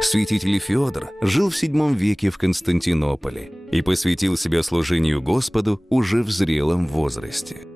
Святитель Феодор жил в VII веке в Константинополе и посвятил себя служению Господу уже в зрелом возрасте.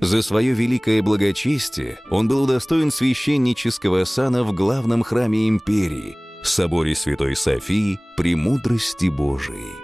За свое великое благочестие он был удостоен священнического сана в главном храме империи, соборе Святой Софии Премудрости Божией.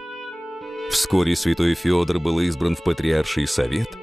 Вскоре святой Феодор был избран в Патриарший совет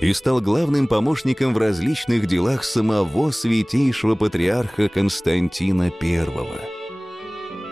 и стал главным помощником в различных делах самого святейшего патриарха Константина I.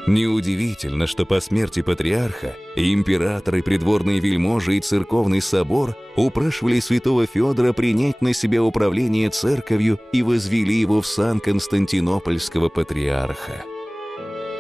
Неудивительно, что по смерти патриарха императоры, придворные вельможи и церковный собор упрашивали святого Федора принять на себя управление церковью и возвели его в сан Константинопольского патриарха.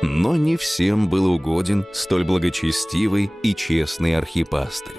Но не всем был угоден столь благочестивый и честный архипастырь.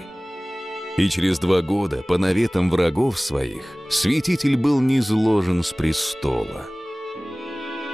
И через два года, по наветам врагов своих, святитель был низложен с престола –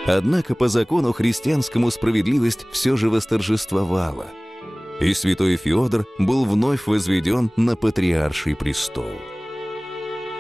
Однако по закону христианскому справедливость все же восторжествовала, и святой Феодор был вновь возведен на патриарший престол.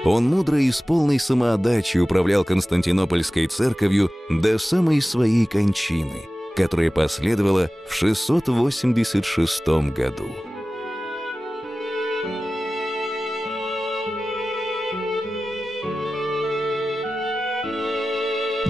Он мудро и с полной самоотдачей управлял Константинопольской церковью до самой своей кончины, которая последовала в 686 году.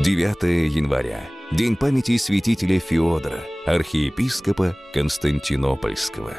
9 января. День памяти святителя Феодора, архиепископа Константинопольского.